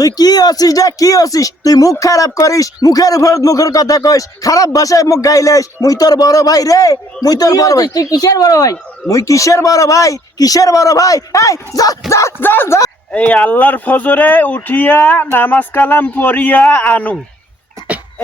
তুই কি আছিস রে? কি আছিস? তুই মুখ খারাপ করিস মুখের উপর মুখের কথা কইস খারাপ ভাষায় মুখ গাইলেস। মুই তোর বড় ভাই রে মুই তোর বড় ভাই। তুই কিসের বড় ভাই? মুই কিসের বড় ভাই? কিসের বড় ভাই? এই যা যা যা যা। এই আল্লাহর ফজরে উঠিয়া নামাজ কালাম পড়িয়া আনু।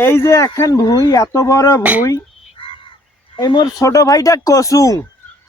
এই যে এখন ভুই এত বড় ভুই এই মোর ছোট ভাইটা কসু।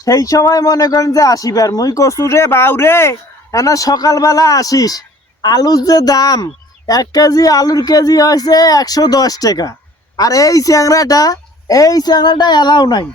সেই সময় মনে করেন যে আসিবার। মুই কসু রে বাউ রে এনা সকালবেলা আসিস। আলুর যে দাম, এক কেজি আলুর কেজি হয়েছে একশো দশ টাকা। আর এই চ্যাংড়াটা এই চ্যাংড়াটা এলাও নাই।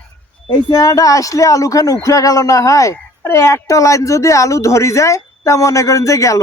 এই চেহারাটা আসলে আলু খান উখড়া গেল না হয়। আরে একটা লাইন যদি আলু ধরি যায়, তা মনে করেন যে গেল।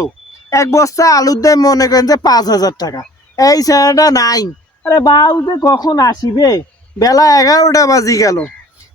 এক বস্তা আলুর দাম মনে করেন যে পাঁচ হাজার টাকা। এই চেহারাটা নাই। আরে বাউ যে কখন আসিবে? বেলা এগারোটা বাজি গেল।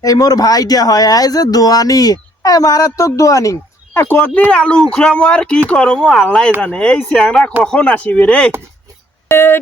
এই মোর ভাইটা হয়, এই যে দোয়ানি। এ মারাত্মক দোয়ানি। কতদিন আলু উখড়ামো আর কি করমো আল্লাহ জানে। এই চেহারা কখন আসিবে রে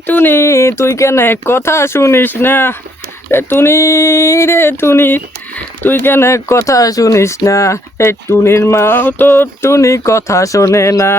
টুনি তুই কেন কথা শুনিস না? এ টুনি রে টুনি তুই কেন কথা শুনিস না? এ টুনির মাও তো টুনি কথা শোনে না?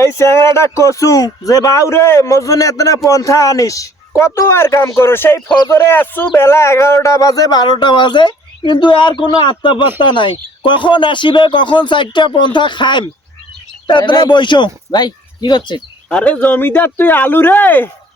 এই চেহারাটা কচু যে বাউরে মজুন এতনা পন্থা আনিস কত আর কাম করো সেই ফজরে আসছু বেলা এগারোটা বাজে বারোটা বাজে। কিন্তু আর কোনো আত্মা পাত্তা নাই। কখন আসিবে কখন চারটা পন্থা খাইম। তারপরে। বইছো ভাই কি করছে? আরে জমিদার তুই আলু রে?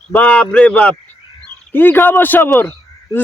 বাপ রে বাপ। কি খবর সবর?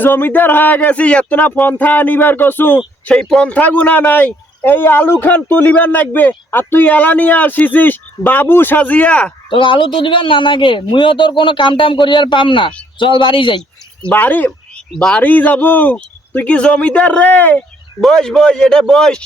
জমিদার হয়ে গেছিস এতনা পন্থা আনিবার কছু সেই পন্থা গুনা নাই। এই আলু খান তুলিবার লাগবে। আর তুই এলা নিয়ে আসিছিস বাবু সাজিয়া। তোর আলু তো দিবার না নাগে মুইও তোর কোনো কাম টাম করি আর পাম না। চল বাড়ি যাই। বাড়ি বাড়ি যাব। তুই কি জমিদার রে? বস বস, এটা বস।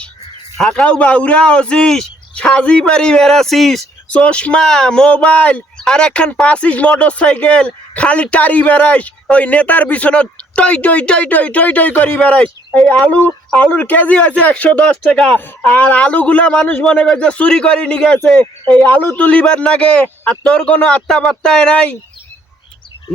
হাকাও বাউরা হসিস সাজি পারি বেড়াছিস, চশমা, মোবাইল, আর একখান পাসিস মোটর সাইকেল খালি টারি বেড়াইস, ওই নেতার পিছনে টই টই টই টই টই টই করি বেড়াইস। এই আলু, আলুর কেজি হয়েছে একশো দশ টাকা, আর আলুগুলা মানুষ মনে করছে চুরি করে নিয়ে গেছে। এই আলু তুলিবার নাগে আর তোর কোনো আত্মা পাত্তায় নাই?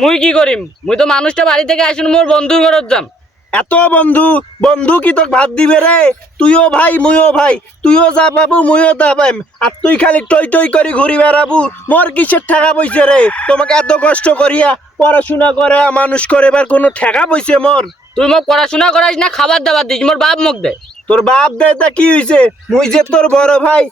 মুই কি করিম? মুই তো মানুষটা বাড়ি থেকে আসুন, মোর বন্ধুর ঘরত যাম এত বন্ধু বন্ধু কি তোকে ভাত দিবে রে? তুইও ভাই, মুইও ভাই। তুইও যা পাবো, মুইও তা পাইম। আর তুই খালি টই টই করে ঘুরি বেড়াবু। মোর কিসের ঠেকা বইছে রে? তোমাকে এত কষ্ট করিয়া পড়াশোনা করে, মানুষ করে, এবার কোনো ঠেকা বইছে মোর? তুই মোক পড়াশোনা করাইস না, খাবার দাবার দিস মোর বাপ মুখ দে। তোর বাপ দেয়তা কি হইছে? মুই যে তোর বড় ভাই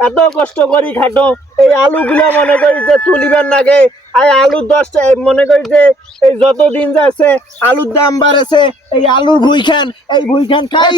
এত কষ্ট করি খাটো। এই আলুগুলা মনে করি যে তুলিবার নাগে। এই আলুর দশটা মনে করি যে এই যত দিন যাচ্ছে আলুর দাম বাড়েছে এই আলুর ভুই খান এই ভুই খান খাই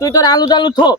তুই তোর আলু টালু থো।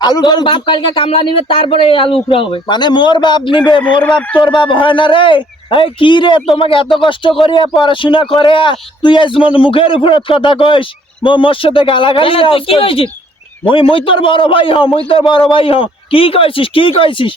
আলু তোর বাপ কালকে কামলা নিবে তারপরে এই আলু উখড়া হবে। মানে মোর বাপ নিবে মোর বাপ তোর বাপ হয় না রে। এই কি রে তোমাকে এত কষ্ট করিয়া পড়াশোনা করে তুই আজ মুখের উপরে কথা কইস। মো- মোর সাথে গালাগালি কি হয়েছিস মুই মুই তোর বড় ভাই হ মুই তোর বড় ভাই হ। কি কইছিস কি কইছিস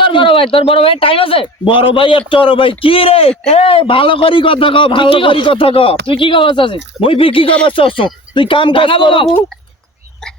তোর বড় ভাই তোর বড় ভাই টাইম আছে। বড় ভাই আর তোর ভাই কি রে এ ভালো করি কথা ক ভালো কি করি কথা ক। তুই কি খবর আছিস মুই বিক্রি করবার চাচ্ছ তুই কাম কাজ করবু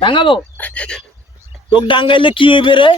ডাঙ্গাবো তোকে ডাঙ্গাইলে কি হইবে রে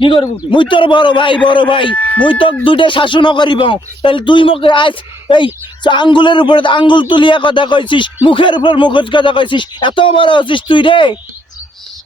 কি করব মুই তোর বড় ভাই বড় ভাই। মুই তোক দুইটা শাসন করিব তাহলে তুই মোক আজ এই আঙ্গুলের উপরে আঙ্গুল তুলিয়া কথা কইছিস মুখের উপর মুখের কথা কইছিস। এত বড় হচ্ছিস তুই রে?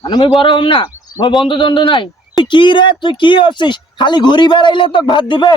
মানে আমি বড় হম না মোর বন্ধু দন্ড নাই। তুই কি রে? তুই কি হচ্ছিস খালি ঘুরি বেড়াইলে তোকে ভাত দিবে?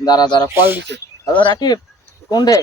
দাঁড়া দাঁড়া কল দিছে। হ্যালো রাকিব কোন রে?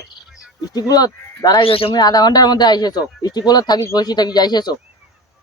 স্টিকগুলো দাঁড়াই গেছে আমি আধা ঘণ্টার মধ্যে আইসেছো। স্টিকগুলো থাকি বসি থাকি যাইছেছো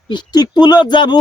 স্টিক পুলত যাব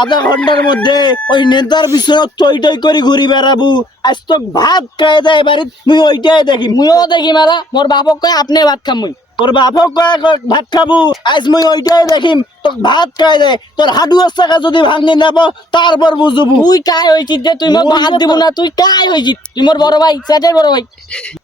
আধা ঘণ্টার মধ্যে ওই নেতার পিছনে টই টই করে ঘুরি বেড়াবো। আজ তোক ভাত খাই দেয় বাড়িত মুই ওইটাই দেখি। মুইও দেখি মারা মোর বাপক কয় আপনি ভাত খাম মুই। তোর বাপক কয় ভাত খাব। আজ মুই ওইটাই দেখিম। তোক ভাত খাই দেয় তোর হাডুয়ার চাকা যদি ভাঙি নেব তারপর বুঝব তুই কাই হইছিস যে তুই মোক ভাত দিব না। তুই কাই হইছিস তুই মোর বড় ভাই সেটাই বড় ভাই।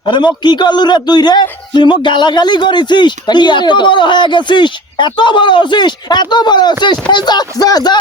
আরে মোক কি করলু রে তুই রে তুই মোক গালাগালি করেছিস তুই এত বড় হয়ে গেছিস। এত বড় হচ্ছিস এত বড় হচ্ছিস এই যা যা যা।